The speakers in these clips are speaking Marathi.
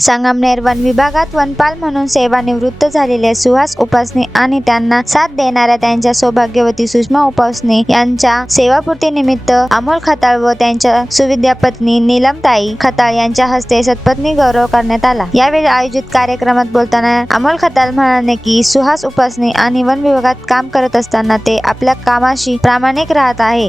संगमनेर वन विभागात वनपाल म्हणून सेवानिवृत्त झालेले सुहास उपासने आणि त्यांना साथ देणाऱ्या त्यांच्या सौभाग्यवती सुषमा उपासने यांच्या सेवापूर्ती निमित्त अमोल खताळ व त्यांच्या सुविद्या पत्नी नीलमताई खताळ यांच्या हस्ते सत्पत्नी गौरव करण्यात आला. यावेळी आयोजित कार्यक्रमात बोलताना अमोल खताळ म्हणाले की सुहास उपासने आणि वन विभागात काम करत असताना ते आपल्या कामाशी प्रामाणिक राहत आहे.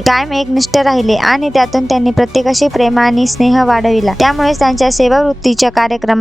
कायम एकनिष्ठ राहिले आणि त्यातून त्यांनी प्रत्येकाशी प्रेम आणि स्नेह वाढविला. त्यामुळे त्यांच्या सेवावृत्तीच्या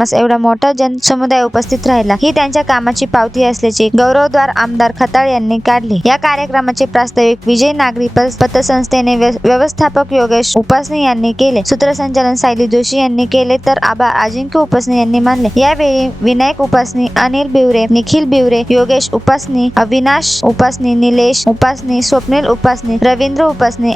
कामास एवढा मोठा जनसमुदाय उपस्थित राहिला. ही त्यांच्या कामाची पावती असल्याचे गौरवद्वार आमदार खताळ यांनी काढले. या कार्यक्रमाचे प्रास्ताविक विजय नागरी पतसंस्थेने व्यवस्थापक योगेश उपासने यांनी केले. सूत्रसंचालन सायली जोशी यांनी केले तर आबा अजिंक्य उपासने यांनी मानले. यावेळी Vinayak Upasani Anil Biware Nikhil Biware Yogesh Upasani Avinash Upasani Nilesh Upasani Swapnil Upasani Ravindra Upasani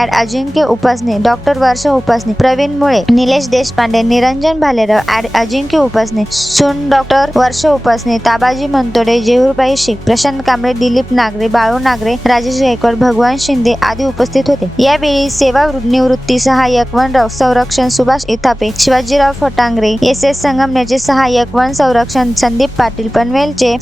adv Ajinkya Upasani doctor Varsha Upasani Pravin Mule Nilesh Deshpande Niranjan Bhalerao adv Ajinkya Upasane. सुन डॉक्टर वर्ष उपासने. ताबाजी मंतोडे जेहूरबाई शेख प्रशांत कांबळे दिलीप नागरे बाळू नागरे राजेश गायकवाड भगवान शिंदे आदी उपस्थित होते. यावेळी सेवा निवृत्ती सहाय्यक वन संरक्षण सुभाष इथापे शिवाजीराव फटांगरे एस एस संगमनेचे सहाय्यक वन संरक्षण संदीप पाटील पनवेलचे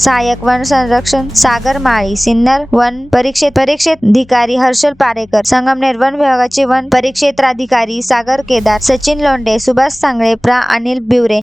सहाय्यक वन संरक्षण सागर माळी सिन्नर वन परीक्षेत परीक्षेत अधिकारी हर्षल पारेकर संगमनेर वन विभागाचे वन परीक्षेत्राधिकारी सागर केदार सचिन लोंडे सुभाष सांगळे प्रा. अनिल बिवरे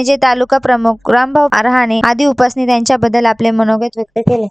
शिवसेनेचे तालुका प्रमुख रामभाऊ आरहाने आदी उपस्थित त्यांच्याबद्दल आपले मनोगत व्यक्त केले.